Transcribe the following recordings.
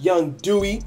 young Dewey.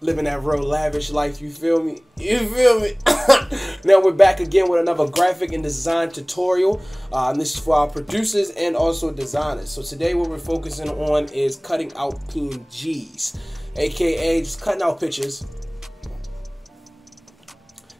Living that real lavish life, you feel me? You feel me? now we're back again with another graphic and design tutorial. Uh, and this is for our producers and also designers. So today what we're focusing on is cutting out PNGs, aka just cutting out pictures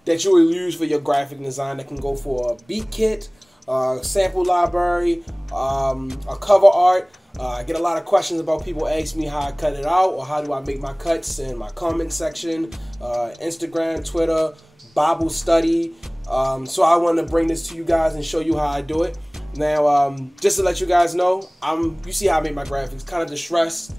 that you will use for your graphic design that can go for a beat kit, uh, sample library, um, a cover art. Uh, I get a lot of questions about people ask me how I cut it out or how do I make my cuts in my comment section, uh, Instagram, Twitter, Bible study. Um, so I want to bring this to you guys and show you how I do it. Now, um, just to let you guys know, I'm you see how I make my graphics, kind of distressed,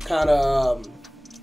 kind of um,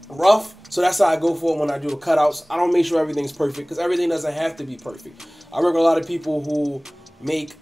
rough. So that's how I go for it when I do the cutouts. I don't make sure everything's perfect because everything doesn't have to be perfect. I work with a lot of people who make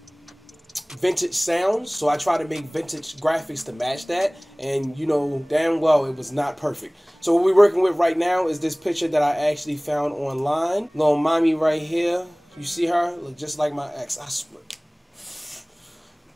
vintage sounds, so I try to make vintage graphics to match that. And you know damn well it was not perfect. So what we're working with right now is this picture that I actually found online. Little mommy right here. You see her? Look just like my ex. I swear.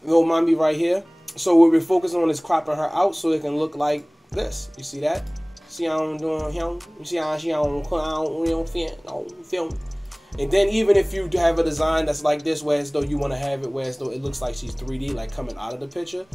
Little mommy right here. So what we're focusing on is cropping her out so it can look like this. You see that? See how I'm doing him? You see how she don't you don't feel me? And then even if you have a design that's like this, where as though you want to have it where as though it looks like she's 3D, like coming out of the picture,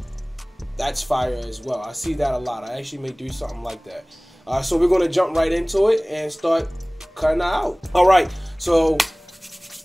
that's fire as well. I see that a lot. I actually may do something like that. Uh, so we're going to jump right into it and start cutting out. All right, so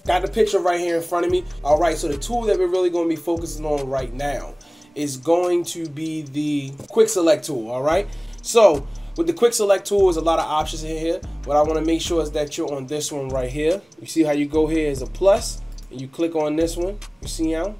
got the picture right here in front of me. All right, so the tool that we're really going to be focusing on right now is going to be the quick select tool. All right, so with the quick select tool, there's a lot of options in here. What I want to make sure is that you're on this one right here. You see how you go here is a plus, and you click on this one. You see how?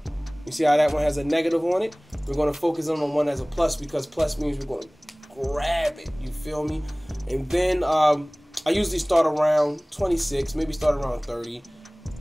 You see how that one has a negative on it? We're going to focus on the one as a plus because plus means we're going to grab it. You feel me? And then um, I usually start around 26, maybe start around 30.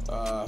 Uh,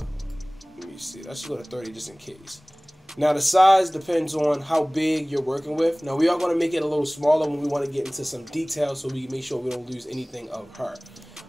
let me see. Let's go to 30 just in case. Now the size depends on how big you're working with. Now we are going to make it a little smaller when we want to get into some details so we make sure we don't lose anything of her.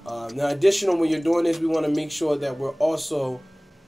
Um, now additional when you're doing this we want to make sure that we're also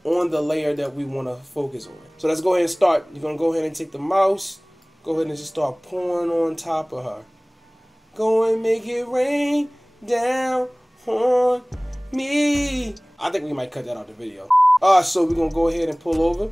on the layer that we want to focus on. So let's go ahead and start. You're going to go ahead and take the mouse, go ahead and just start pouring on top of her. Go and make it rain down on me. I think we might cut that out the video. Uh, so we're going to go ahead and pull over.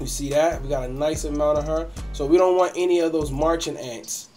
You see that? We got a nice amount of her. So we don't want any of those marching ants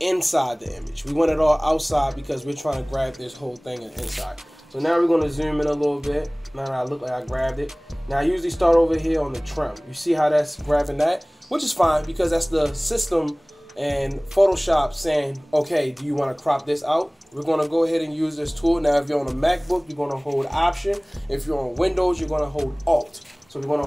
inside the image. We want it all outside because we're trying to grab this whole thing inside. So now we're going to zoom in a little bit. Now I look like I grabbed it. Now I usually start over here on the trim. You see how that's grabbing that? Which is fine because that's the system and Photoshop saying, okay, do you want to crop this out? We're going to go ahead and use this tool. Now, if you're on a MacBook, you're going to hold Option. If you're on Windows, you're going to hold Alt. So we're going to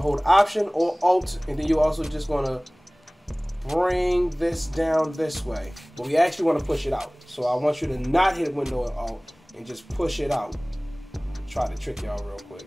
hold Option or Alt, and then you're also just going to bring this down this way. But we actually want to push it out. So I want you to not hit Window and Alt and just push it out. Try to trick y'all real quick.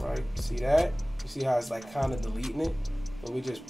All right, see that? You see how it's like kind of deleting it? But we just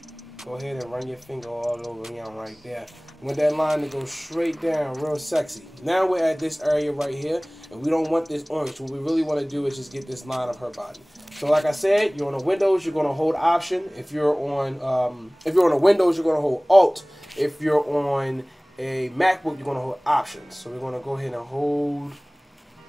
go ahead and run your finger all over here right there. Want that line to go straight down, real sexy. Now we're at this area right here, and we don't want this orange. What we really want to do is just get this line of her body. So like I said, you're on a Windows, you're going to hold Option. If you're on, um, if you're on a Windows, you're going to hold Alt. If you're on a MacBook, you're going to hold Options. So we're going to go ahead and hold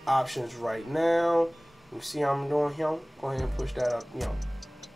Options right now. You see how I'm doing here? Go ahead and push that up. You know,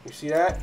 you see that?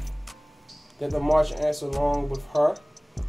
Get the march ants along with her.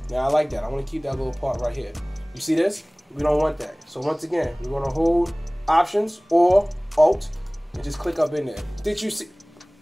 Now I like that. I want to keep that little part right here. You see this? We don't want that. So once again, we're going to hold options or alt and just click up in there. Did you see?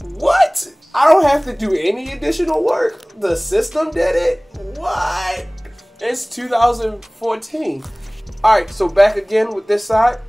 What? I don't have to do any additional work. The system did it? What? It's 2014. All right, so back again with this side.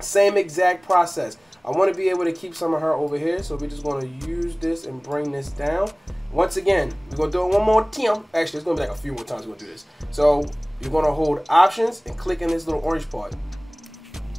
Same exact process. I want to be able to keep some of her over here, so we're just going to use this and bring this down. Once again, we're to do it one more time. Actually, it's to be like a few more times we're to do this. So you're to hold options and click in this little orange part.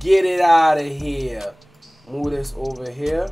Get it out of here. Move this over here.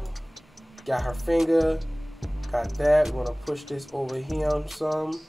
Got her finger. Got that. We're to push this over here some.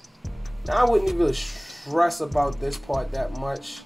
Now, I wouldn't really stress about this part that much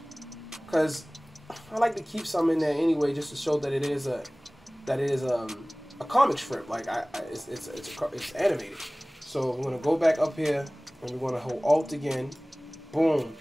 because I like to keep some in there anyway just to show that it is a that it is um, a comic strip. Like I, I it's it's it's, it's animated. So I'm gonna go back up here And we're gonna hold Alt again. Boom.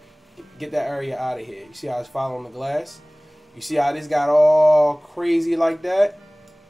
Get that area out of here. You see how it's following the glass? You see how this got all crazy like that?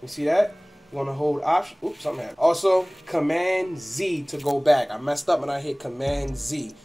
You see that? You're gonna hold option. Oops, something happened. Also, Command Z to go back. I messed up and I hit Command Z.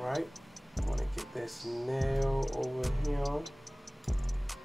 All right. I wanna get this nail over here.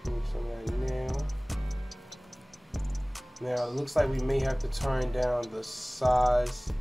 Move some of that nail. Now it looks like we may have to turn down the size.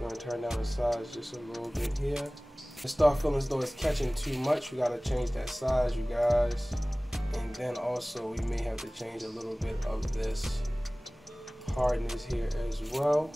We're gonna turn down the size just a little bit here. It start feeling as though it's catching too much. We gotta change that size, you guys. And then also we may have to change a little bit of this hardness here as well.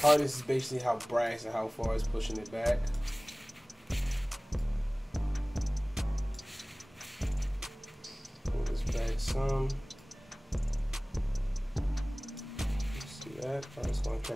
Hardness is basically how brass and how far it's pushing it back.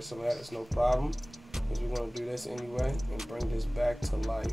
Some of that, it's no problem. Because we're gonna do this anyway and bring this back to life.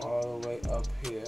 All the way up here.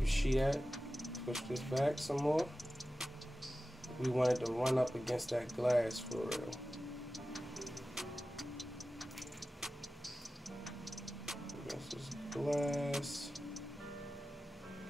You see that? Push this back some more we wanted to run up against that glass for real. Against this glass.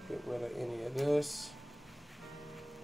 Get rid of any of this.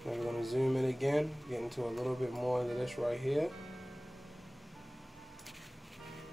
Now we're going to zoom in again, get into a little bit more of this right here.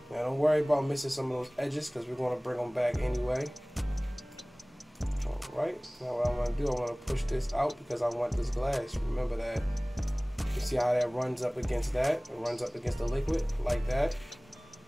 Now don't worry about missing some of those edges because we're going to bring them back anyway. Alright, now what I'm going to do, I want to push this out because I want this glass. Remember that. You see how that runs up against that? It runs up against the liquid like that.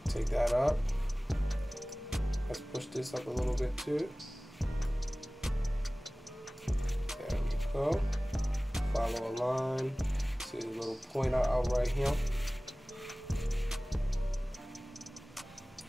Take that up. Let's push this up a little bit too. There we go. Follow a line. See the little pointer out right here.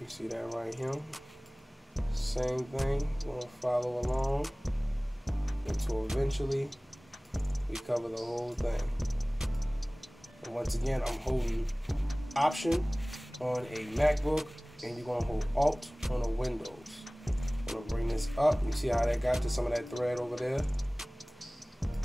You see that right here. Same thing. We're gonna follow along until eventually we cover the whole thing. And once again, I'm holding Option on a MacBook, and you're gonna hold Alt on a Windows. I'm gonna bring this up. You see how that got to some of that thread over there?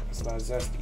It's not zesty.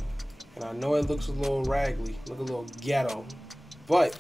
And I know it looks a little raggedy, look a little ghetto, but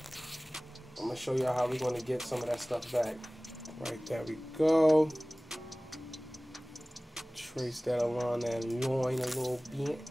I'm gonna show y'all how we're gonna get some of that stuff back. Right there we go. Trace that along that loin a little bit.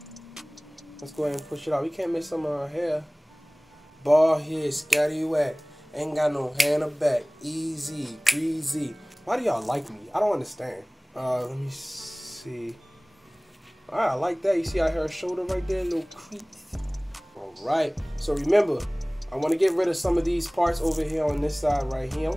Let's go ahead and push it out. We can't miss some of our hair. Ball head, scallywag. Ain't got no hand or back. Easy, breezy. Why do y'all like me? I don't understand. Uh, let me see. Alright, I like that. You see I her shoulder right there, little crease. Alright, so remember, I want to get rid of some of these parts over here on this side right here.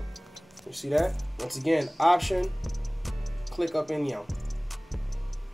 You see that? Once again, option, click up in here.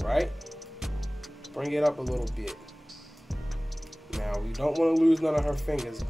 Right? Bring it up a little bit. Now, we don't want to lose none of her fingers.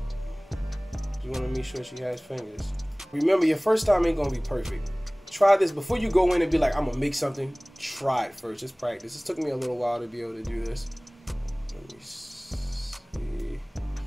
You want to make sure she has fingers. Remember, your first time ain't going to be perfect. Try this before you go in and be like, I'm to make something. Try it first. Just practice. It took me a little while to be able to do this.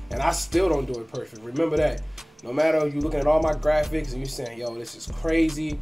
And I still don't do it perfect. Remember that. No matter you looking at all my graphics and you saying, yo, this is crazy.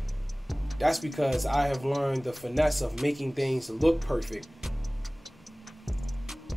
That's because I have learned the finesse of making things look perfect.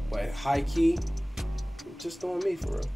But high key, just doing me for real.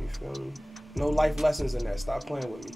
You feel me? No life lessons in that. Stop playing with me.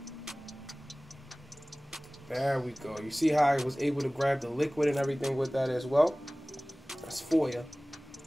There we go. You see how I was able to grab the liquid and everything with that as well? That's for you.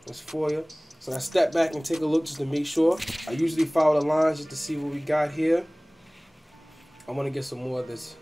That's for you. So I step back and take a look just to make sure. I usually follow the lines just to see what we got here. I want to get some more of this,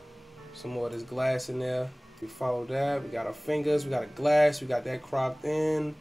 some more of this glass in there. We follow that. We got our fingers. We got a glass. We got that cropped in.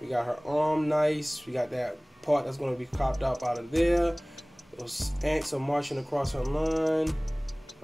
We got her arm nice. We got that part that's going to be cropped up out of there. Those ants are marching across her line.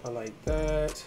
I like that.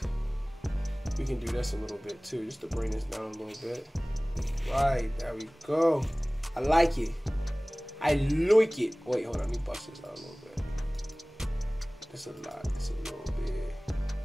We can do this a little bit too, just to bring this down a little bit. Right, there we go. I like it. I like it. Wait, hold on, let me bust this out a little bit. It's a lot, it's a little bit.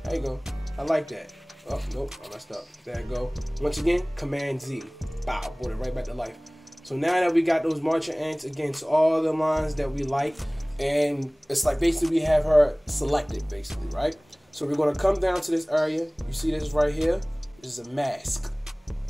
There you go. I like that. Oh, nope, I messed up. There you go. Once again, Command Z. Bow, brought it right back to life. So now that we got those marching ants against all the lines that we like, and it's like basically we have her selected, basically, right? So we're gonna come down to this area. You see this right here? This is a mask.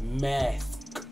Mask.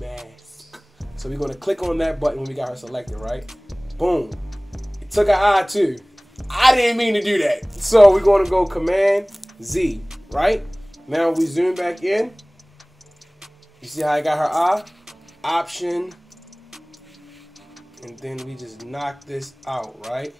Mask. So we're gonna click on that button when we got her selected, right? Boom. It took an eye too. I didn't mean to do that. So we're going to go Command Z, right? Now we zoom back in. You see how I got her eye? Option. And then we just knock this out, right?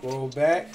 Scroll back.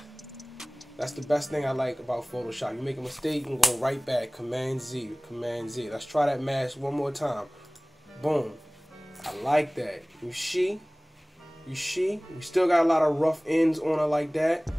That's the best thing I like about Photoshop. You make a mistake, you can go right back. Command Z, Command Z. Let's try that mask one more time. Boom. I like that. You see? You see? We still got a lot of rough ends on her like that.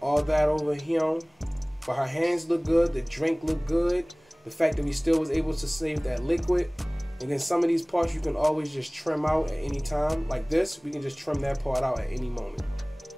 All that over here. But her hands look good. The drink look good. The fact that we still was able to save that liquid. And then some of these parts you can always just trim out at any time. Like this, we can just trim that part out at any moment.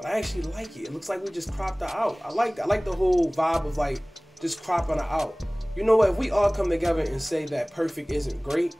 But I actually like it. It looks like we just cropped her out. I like I like the whole vibe of like just cropping her out. You know what? If we all come together and say that perfect isn't great,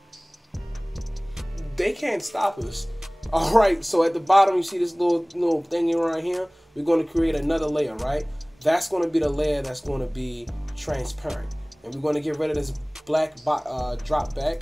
they can't stop us. All right. So at the bottom, you see this little little thingy right here. We're going to create another layer, right? That's going to be the layer that's going to be transparent, and we're going to get rid of this black uh, drop back,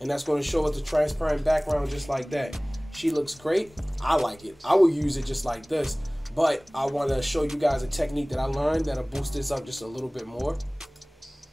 and that's going to show us the transparent background just like that. She looks great. I like it. I will use it just like this. But I want to show you guys a technique that I learned that'll boost this up just a little bit more.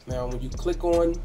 Now, when you click on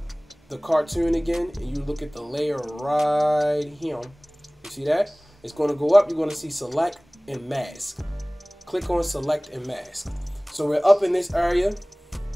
the cartoon again and you look at the layer right here, you see that? It's going to go up. You're going to see select and mask. Click on select and mask. So we're up in this area.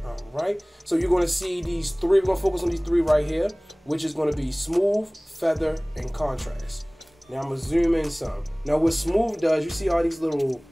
All right. So you're going to see these three. We're going to focus on these three right here, which is going to be smooth, feather, and contrast. Now I'm gonna zoom in some. Now what smooth does, you see all these little,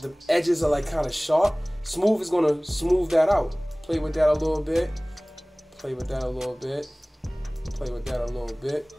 the edges are like kind of sharp. Smooth is gonna smooth that out. Play with that a little bit. Play with that a little bit. Play with that a little bit.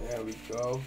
There we go.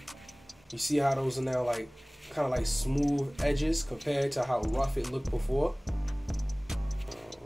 You see how those are now like kind of like smooth edges compared to how rough it looked before.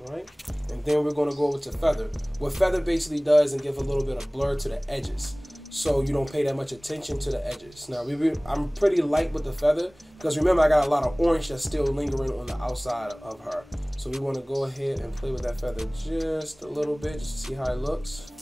Alright. And then we're gonna go over to feather. What feather basically does and give a little bit of blur to the edges so you don't pay that much attention to the edges. Now, we, I'm pretty light with the feather because remember I got a lot of orange that's still lingering on the outside of her. So we want to go ahead and play with that feather just a little bit just to see how it looks.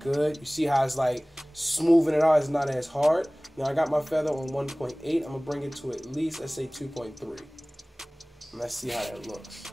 Good. You see how it's like smoothing it out. It's not as hard. Now I got my feather on 1.8. I'm going to bring it to at least, let's say 2.3. Let's see how that looks.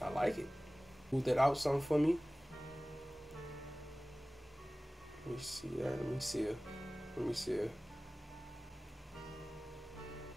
I like it. Move that out some for me. Let me see that. Let me see it. Let me see it.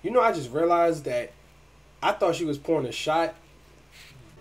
You know, I just realized that I thought she was pouring a shot.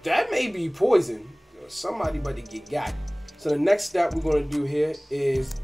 That may be poison. Somebody about to get got. So the next step we're going to do here is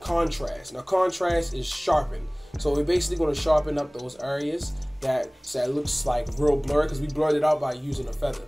contrast. Now contrast is sharpen. So we're basically going to sharpen up those areas that, that looks like real blurry because we blurred it out by using a feather.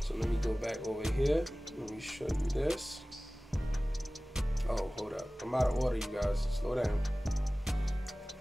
So let me go back over here. Let me show you this. Oh, hold up. I'm out of order, you guys. Slow down.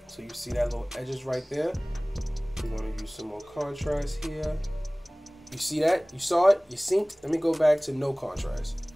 So you see that little edges right there. We're going to use some more contrast here. You see that? You saw it? You synced? Let me go back to no contrast.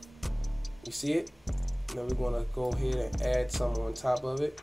You see it? Now we're going to go ahead and add some on top of it.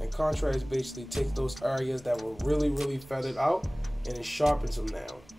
And contrast basically takes those areas that were really, really feathered out and it sharpens them now.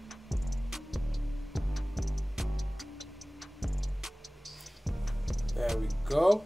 There we go.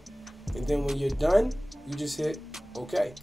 And then when you're done, you just hit OK.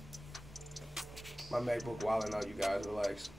My MacBook wilding out, you guys. Relax.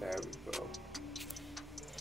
There we go.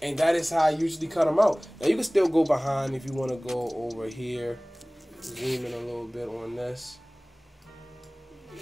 And that is how I usually cut them out. Now you can still go behind if you want to go over here. Zoom in a little bit on this.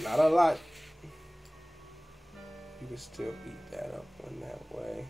Not a lot. You can still eat that up on that way.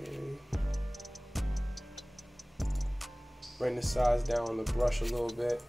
Okay. Bring the size down on the brush a little bit.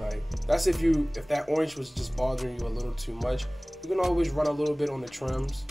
like. That's if you if that orange was just bothering you a little too much you can always run a little bit on the trims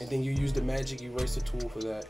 and then you use the magic eraser tool for that.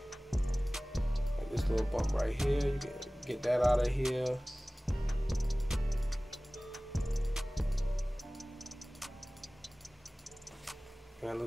Like this little bump right here you can get that out of here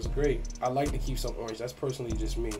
looks great I like to keep some orange that's personally just me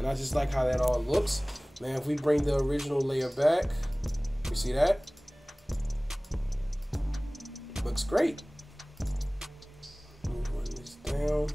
and I just like how that all looks. Man, if we bring the original layer back, you see that? Looks great. Down.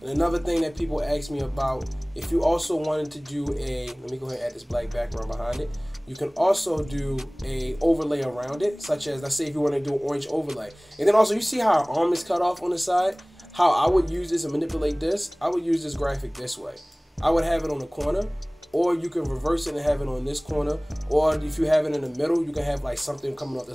And another thing that people ask me about, if you also wanted to do a, let me go ahead and add this black background behind it. You can also do a overlay around it, such as let's say if you want to do an orange overlay. And then also you see how our arm is cut off on the side? How I would use this and manipulate this, I would use this graphic this way. I would have it on the corner, or you can reverse it and have it on this corner, or if you have it in the middle, you can have like something coming up the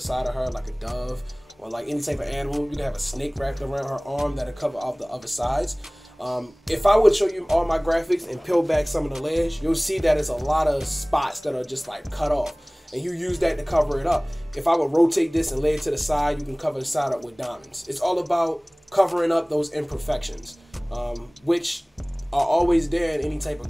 side of her, like a dove, or like any type of animal. You can have a snake wrapped around her arm that'll cover off the other sides. Um, if I would show you all my graphics and peel back some of the layers, you'll see that it's a lot of spots that are just like cut off. And you use that to cover it up. If I would rotate this and lay it to the side, you can cover the side up with diamonds. It's all about covering up those imperfections, um, which are always there in any type of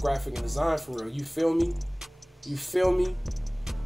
graphic and design for real. You feel me? You feel me?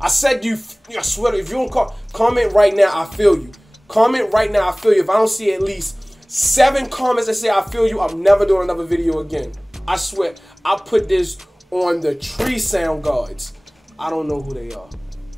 I said you, I swear, if you don't call, comment right now, I feel you. Comment right now, I feel you. If I don't see at least seven comments that say I feel you, I'm never doing another video again. I swear. I put this on the tree sound guards. I don't know who they are.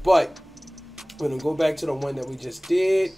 But we're gonna go back to the one that we just did.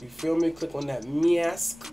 You feel me? Click on that mask,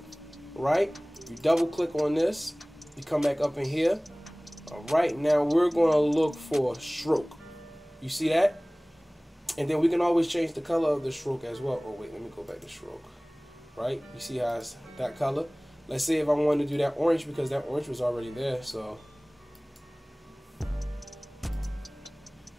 right? You double click on this. You come back up in here. All right, now we're gonna look for stroke. You see that? And then we can always change the color of the stroke as well. Oh wait, let me go back to stroke right? You see how it's that color? Let's say if I wanted to do that orange because that orange was already there, so.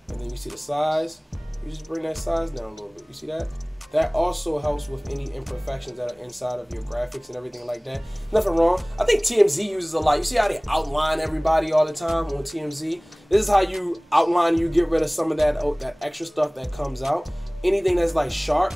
And then you see the size. You just bring that size down a little bit. You see that? That also helps with any imperfections that are inside of your graphics and everything like that. Nothing wrong. I think TMZ uses a lot. You see how they outline everybody all the time on TMZ? This is how you outline, you get rid of some of that, oh, that extra stuff that comes out. Anything that's like sharp,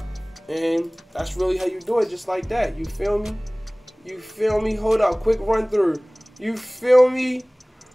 and that's really how you do it, just like that. You feel me? You feel me? Hold up, quick run through. You feel me?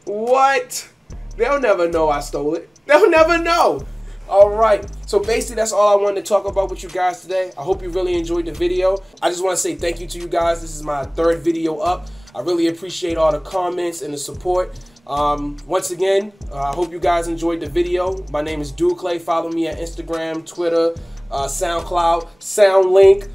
What? They'll never know I stole it. They'll never know. All right. So basically, that's all I wanted to talk about with you guys today. I hope you really enjoyed the video. I just want to say thank you to you guys. This is my third video up. I really appreciate all the comments and the support. Um, once again, uh, I hope you guys enjoyed the video. My name is Dude Clayy. Follow me at Instagram, Twitter, uh, SoundCloud, SoundLink,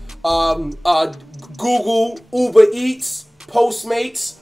um, uh, Google, Uber Eats, Postmates.